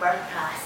broadcast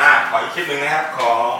อะขออีกคลิปหนึ่งนะครับของ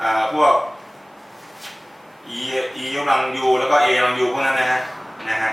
อ่าพวก e e ยกกำลัง u แล้วก็ a กำลัง u พวกนั้นนะฮะนะฮะ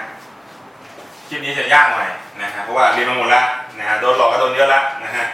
คลิปนี้จะยากหน่อยนะฮะเพราะว่าเรียนมาหมดแล้วนะฮะโดนหลอกก็โดนเยอะแล้วนะฮะ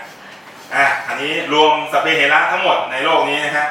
อะอันนี้รวมสเปเหระทั้งหมดในโลกนี้นะฮะ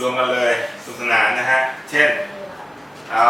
รวมกันเลยสนุขสนานนะฮะเช่นเอา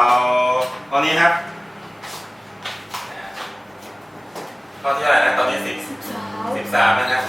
ตอนนี้ครับ ข้อที่เท่าไหร่นะตอนนี้สิบสิบสามนะครับ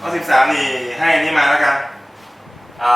ข้อสิบสามนี่ให้อันนี้มาแล้วกันอ่า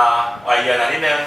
อ่อยเหยื่อหน่อยนิดนึง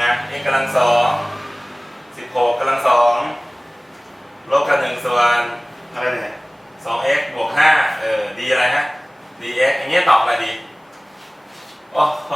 นะเอกกำลังสองสิบหกกำลังสองลบกันหนึ่งส่วนอะไรเนี่ยสอง x บวกห้าเออดีอะไรฮะ dx อย่างเงี้ยตอบอะไรดีโอ้โห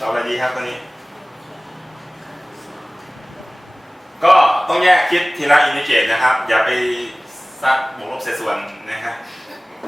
ตอบอะไรดีครับตอนนี้ ก็ต้องแยกคิดทีละอินดิเกตนะครับ อย่าไปซักบวกลบเศษส่วนนะฮะ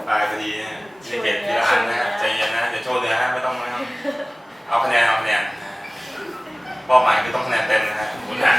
ตายพอดีนะฮะอินดิเกตทีละอันนะฮะใจเย็นนะเดี๋ยวโชว์เนื้อฮะไม่ต้องไม่ต้องเอาคะแนนเอาคะแนนนะฮะเป้าหมายคือต้องคะแนนเต็มนะฮะหมุนหะ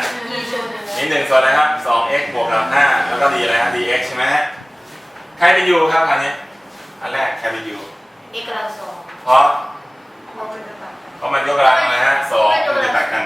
นี่หนึ่งส่วนนะครับสอง x บวกกับห้าแล้วก็ดีอะไรฮะ dx ใช่ไหมฮะใครเป็น u ครับอันนี้อันแรกใครเป็น u เอกลักษณ์สองเพราะเพราะมันจะแบบเพราะมันยกกำลังอะไรฮะสองมันจะตัดกัน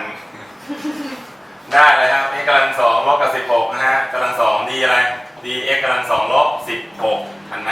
ได้เลยครับ x กำลังสองลบกับสิบหกนะฮะกำลังสองดีอะไร d x กำลังสองลบสิบหกหันไหม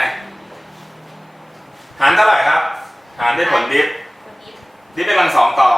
หารเท่าไหร่ครับ หารด้วยผลดิฟคนอีฟดิฟเป็นกำลังสองต่อ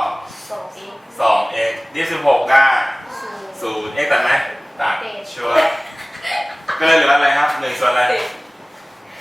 สองเอกสอง x ดิฟสิบหกได้ศูนย์ศูนย์ x ตัดไหมตัดชัวร์ก็เลยเหลืออะไรครับหนึ่งส่วนอะไร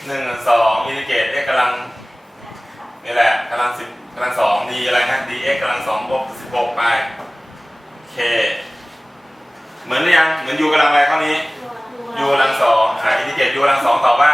หนึ่งส่วนสองอินทิเกรต x กำลังนี่แหละกำลังสิบกำลังสองดีอะไรฮะ d x กำลังสองลบสิบหกไปโอ เคเหมือนหรือยังเหมือนยูกำลังอะไรข้อนี้ยูกำลังสองหาอินทิเกรตยูกำลังสองตอบว่า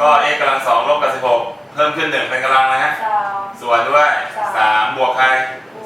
ก็ x กำลังสองลบกับสิบหกเพิ่มขึ้นหนึ่งเป็นกำลังนะฮะสามส่วนด้วยสามสามบวกใคร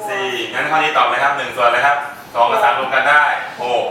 สี่งั้นข้อนี้ตอบเลยครับหนึ่งส่วนเลยครับสองกับสามรวมกันได้หก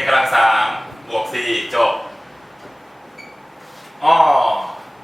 x กำลังสามบวกสี่จบอ้อ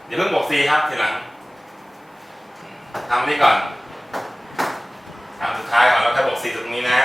เดี๋ยวเพิ่งบวกสี่ครับทีหลังทำนี่ก่อนทำสุดท้ายก่อนแล้วค่อยบวกสี่ตรงนี้นะ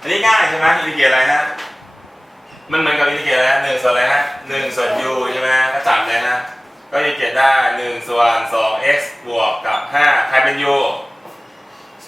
อันนี้ง่ายใช่ไหมอินทิเกรตอะไรฮะ มันเหมือนกับอินทิเกรตอะไรฮะหนึ่งส่วนอะไรฮะหนึ่งส่วน u ใช่ไหมก็จับเลยนะก็อินทิเกรตได้หนึ่งส่วนสอง x บวกกับห้าใครเป็น u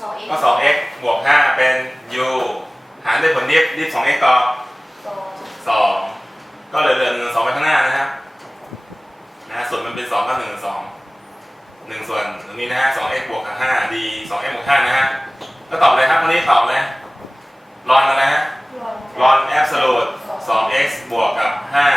สองเอกก็สอง x บวกห้าเป็น u หารด้วยผลดิฟดิฟสอง x ต่อสองสองก็เหลือเหลือหนึ่งสองไปข้างหน้านะครับนะฮะส่วนมันเป็นสองก็หนึ่งสองหนึ่งส่วนตรงนี้นะฮะสอง x บวกกับห้าดีสอง x บวกห้านะฮะแล้วตอบเลยครับวันนี้ตอบเลย รอนอะไรฮะรอนแอบสูต 2x บวกกับ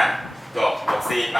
5 จบ บวก c ไป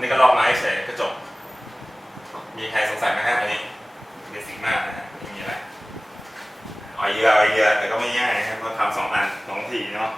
นี่ก็ลอกมาให้เฉยก็จบ มีใครสงสัยไหมฮะอันนี้เบสิกมากนะฮะไม่มีอะไรอ่อยเยอะอ่อยเยอะแต่ก็ไม่ง่ายนะครับเพราะทำสองอันสองทีเนาะ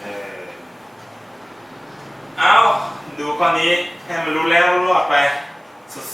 เออเอาดูข้อนี้ให้มันรู้แล้วรู้รอดไป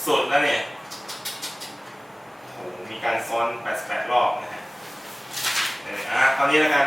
สุดๆแล้วเนี่ยโหมีการซ้อน 88 รอบนะฮะเอออะตอนนี้แล้วกัน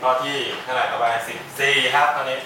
ข้อที่เท่าไหร่ต่อไปสิบสี่ครับตอนนี้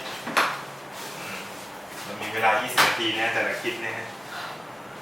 มันมีเวลา 20 นาทีนะแต่ละคลิปนะฮะ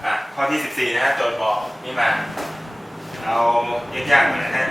อะข้อที่ 14 นะฮะโจทย์บอกนี่มา เอายากๆหน่อยนะฮะ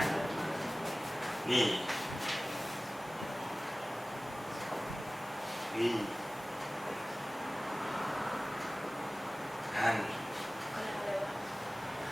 นี่ นี่อัน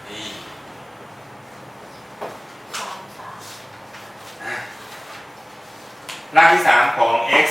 นี่ สองสาม อะ รากที่ 3 ของ x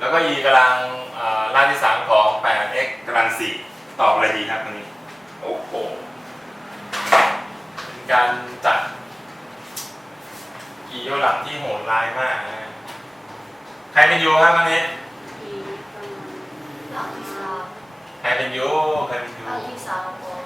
แล้วก็ e กำลังอ่ารากที่ 3 ของ 8x กำลัง 4 ตอบอะไรดีครับตรงนี้ โอ้โหเป็นการจัดอีโยหลังที่โหดร้ายมากนะฮะใครเป็นยูครับวันนี้อีหลักที่สามใครเป็นยูใครเป็นยูหลักที่สามของ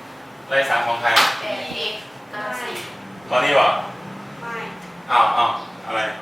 ไล่สามของใครแปดเอกกำลังสี่ตอนนี้วะไม่อ้าวอ้าวอะไรเอ้ยอี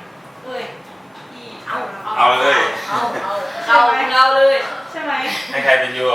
เอาเลยเอาเอาเอาเอาเลยใช่ไหมให้ใครเป็นยู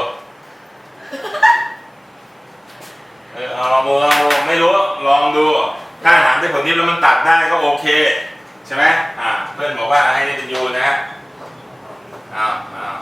เออเอาลองดูลองดูไม่รู้ลองดู ถ้าหารด้ผลนี้แล้วมันตัดได้ก็โอเค ใช่ไหมอ่าเพื่อนบอกว่าให้ได้เป็นยูนะฮะอ้าวอ้าว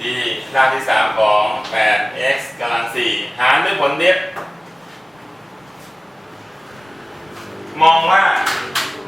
ดีรากที่สามของ 8x กำลัง4หารด้วยผลดิฟมองว่า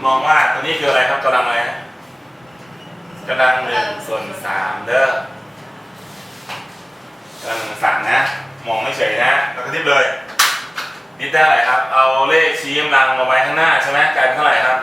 มองว่าตัวนี้คืออะไรครับกำลังอะไรฮะกำลังหนึ่งส่วนสามเด้อกำลังหนึ่งสามนะ มองไม่เฉยนะ แล้วก็ทิปเลย นิดได้ไรครับ เอาเลขชี้กำลังมาไว้ข้างหน้าใช่ไหมกลายเป็นเท่าไหร่ครับ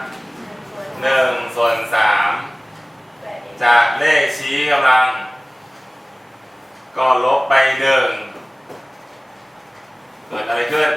หนึ่งส่วนสามจากเลขชี้กำลัง ก็ลบไปหนึ่งเกิดอะไรขึ้น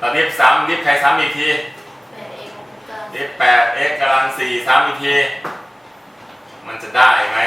ตอนนี้ซ้ำดิฟใครซ้ำอีกที ดิฟแปด x กำลังสี่ซ้ำอีกที มันจะได้ไหม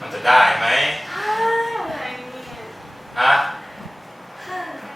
มันจะได้ไหมฮะ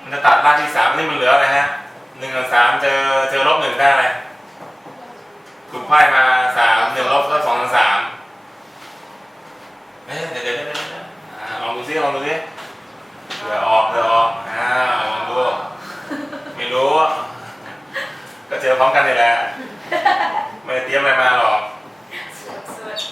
มันจะตัดรากที่สามนี่มันเหลืออะไรฮะหนึ่งกับสามเจอเจอลบหนึ่งได้อะไรคุณไพ่มาสามหนึ่งลบก็สองกับสามเอ๊ะเดี๋ยวเดี๋ยวเดี๋ยวเดี๋ยวอ่าลองดูซิลองดูซิเผื่อออกเผื่อออกอ่าลองดู ไม่รู้ ก็เจอ พร้อมกันนี่แหละไม่ได้เตรียมอะไรมาหรอก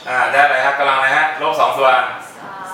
อ่าได้อะไรครับกำลังอะไรฮะลบสองส่วน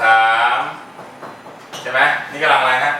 สามใช่ไหมนี่กำลังอะไรฮะ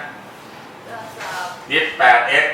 ยิบแปด x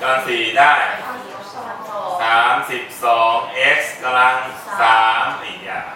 กำลังสี่ได้สามสิบสอง x กำลังสามอีกอย่าง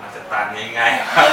มันจะตัดยังไงครับ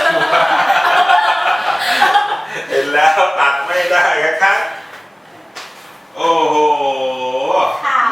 เห็นแล้วตัดไม่ได้ครับโอ้โห ถาม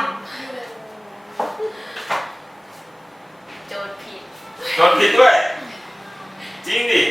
โจทย์ ผิดจดผิดด้วย จริงดิ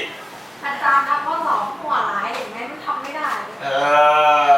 อาจารย์ทำข้อสอบหัวร้ายอย่างนี้มันทำไม่ได้ เอ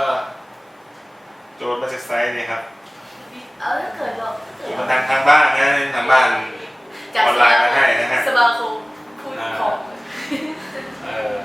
อ โจทย์มาจากไซต์นี่ครับเออเกิดหรอกเกิดมาทางทางบ้านนะทางบ้านออนไลน์มาให้นะฮะสมาคมพูดของเออ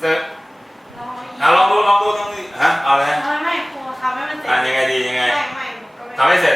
เจอเอาลองดูลองดูลองดูฮะเอาเลยฮะไม่ไม่ครูทำให้มันเสร็จอ่านยังไงดียังไงไม่ไม่หนูก็ไม่ทำให้เสร็จ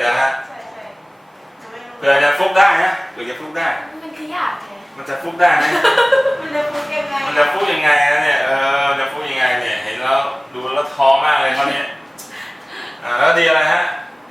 กได้นะเผื่อจะฟุกได้ มันคือยากแท้มันจะฟุกได้นะมันจะพูดยังไงมันจะฟุกยังไงนะเนี่ยเออมันจะฟุกยังไงเนี่ยเห็นแล้วดูแล้วท้อมากเลยเขาเนี่ยอ่าแล้วดีอะไรฮะ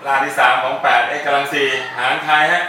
รากที่สามของแปดเอกกำลังสี่หารใครฮะ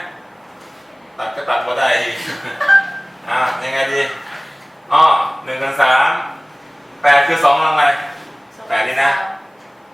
ตัดก็ตัดมาได้อีกอ่ายังไงดีอ๋อหนึ่งกันสามแปดคือสองกำลังอะไรแปดนี่นะ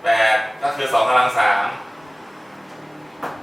แปดก็คือสองกำลังสาม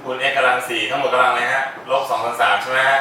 คูณ x กำลัง สี่ทั้งหมดกำลังอะไรฮะลบสองกำลังสามใช่ไหมฮะ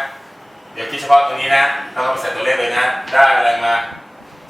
เดี๋ยวคิดเฉพาะตรงนี้นะแล้วก็ไปใส่ตัวเลขเลยนะได้อะไรมา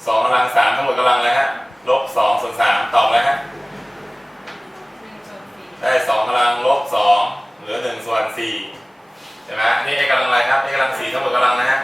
สองกำลังสามทั้งหมดกำลังอะไรฮะลบสองส่วนสามตอบอะไรฮะหนึ่งส่วนสี่ได้สองกำลังลบสองเหลือหนึ่งส่วนสี่ใช่ไหมอันนี่ x กำลังอะไรครับ x กำลังสี่ทั้งหมดกำลังนะฮะ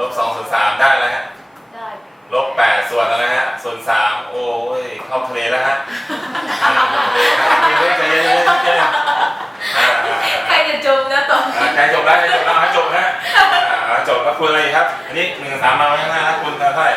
ลบสองส่วนสามได้แล้วฮะได้ลบแปดส่วนอะไรฮะส่วนสามโอ้ยเข้าทะเลแล้วฮะอ่าเข้าทะเลครับใจเย็นใจเย็นใจเย็นอ่าอ่า ใคร อ่า จบแล้วตอนอ่าใกล้จบแล้วใกล้จบแล้วจบนะอ่าจบแล้วคุณอะไรครับ อันนี้หนึ่งสามมาไว้ข้างหน้านะคุณนเท่าไหร่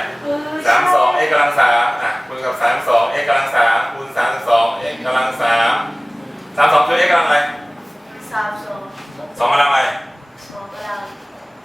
สามสองเอกำลังสามอะคุณกับสามสองเอกำลังสามคูณสามสอง x กำลังสามสามสองคือ x กำลังอะไร สามสอง สองกำลังอะไร สองกำลัง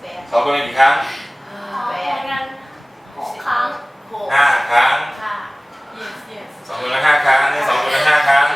แปด สองคูณกี่ครั้ง แปดหกครั้งหก ห้าครั้ง ค่ะ yes yes สองคูณละห้าครั้งนี่สองคูณละห้าครั้ง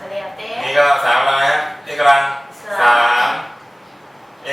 ก็เรียกเต้ นี่ก็สามกำลังนะฮะ x กำลัง สาม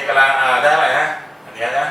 x กำลังอ่าได้เท่าไหร่นะอันเนี้ยนะ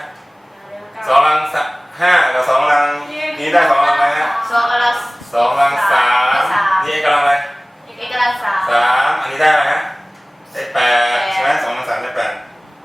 สองกำลังสะห้ากับสองกำลังนี่ได้สองกำลังอะไรฮะสองกำลังสองกำลังสามนี่ x กำลังอะไรเอกกำลังสามสามอันนี้ได้อะไรฮะได้แปดใช่ไหมสองกำลังสามได้แปด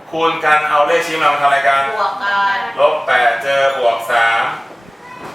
คูณกันเอาเลขชี้กำลังมาทำอะไรกันบวกกันลบแปดเจอบวกสาม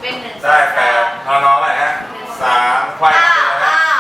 เป็นหนึ่งได้แปดพอน้องอะไรฮะสามควายเก้าเป็นอะไรฮะเก้า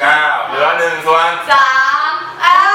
เก้าเหลือหนึ่งส่วนสามอ้าว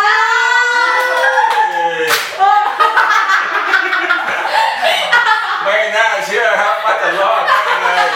ไม่น่าเชื่อครับว่าจะรอดได้เลย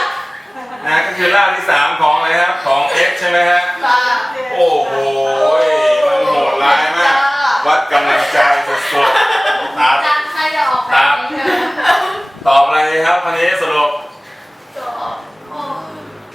นะก็คือรากที่ สามของอะไรครับของ x ใช่ไหมฮะค่ะโอ้โหมันโหดร้ายมาก วัดกำลังใจสุดๆครับจังใครจะออกแบบนี้เธอตอบอะไรดีครับวันนี้สรุปจบโอ้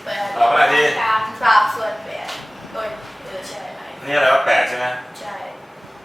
แปดตอบอะไรดีสามสามส่วนแปดโอ้ยเออใช่ไหมอันนี่อะไรว่าแปดใช่ไหมใช่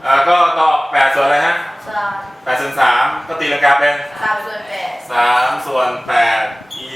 อ่าก็ตอบแปดส่วนอะไรฮะสามแปดส่วนสามก็ตีลังกาเป็นสามส่วนแปดสามส่วนแปด e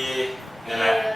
นี่แหละ เออ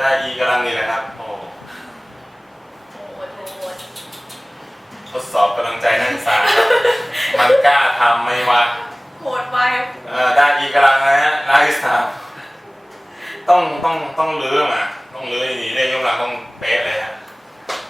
ได้ e กำลังนี่แหละครับ โอ้โหดโหดทดสอบกำลังใจนักศึกษาครับมันกล้าทำไหมวะโหดไปเอ่อได้ e กำลังนะฮะรากที่สามต้องต้องต้องลื้อมาต้องลื้ออย่างนี้เลขยกกำลังต้องเป๊ะเลยครับ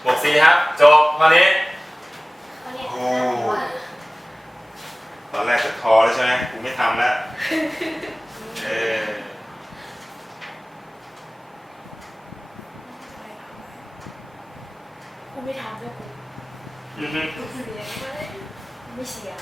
บวกสี่ครับจบตอนนี้วันนี้โอ้ตอนแรกจะทอแล้วใช่ไหมกูไม่ทำแล้ว เออ กูไม่ทำด้วยกูอือฮึเสียงมาเลยไม่เสีย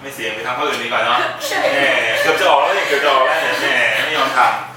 ไม่เสียงไปทำข้ออื่นดีกว่าเนาะใช่ แหมเกือบจะออกแล้วนี่เกือบจะออกแล้วเนี่ยแหมไม่ยอมทำนะฮะ